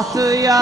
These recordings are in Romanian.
Toată iarna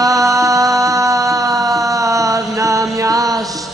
mi-așteptai.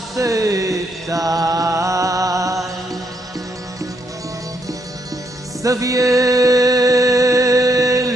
Să vie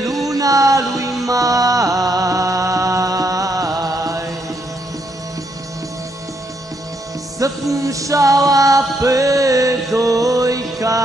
luna lui mai. Să pun șaua pe doi cai.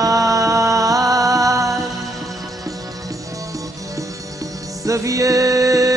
Să vie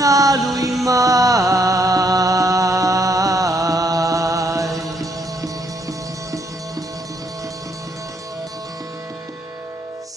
luna lui mai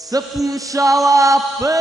Să pun șaua pe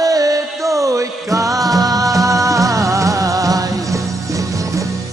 doi cai.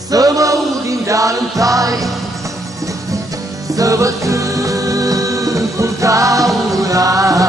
Să mă ud din deal în tai Să văd câmpul ca un rai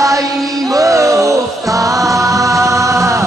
Rugulețul cu o caimă De la inimă oftai.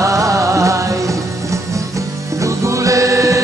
Rugulețul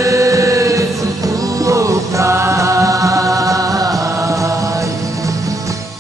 cu o cai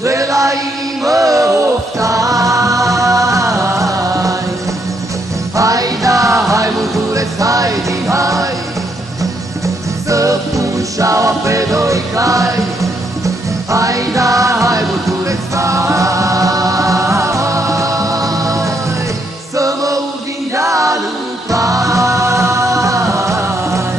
De la inimă oftai Hai da, hai mântureț, hai din hai Să pun șaua pe doi cai. Hai da,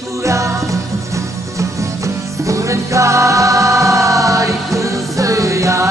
pui de tuturea Spune-mi cai când se ia.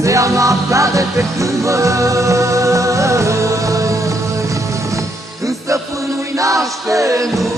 Se ia noaptea de pe câmpări Când stăpânul naște nu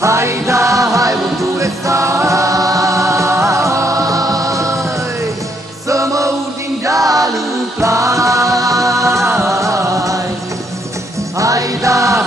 Hai da, hai mântureț, hai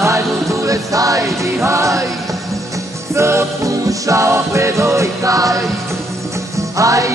hai mântureț, hai din hai Să pun șaua pe doi cai. Hai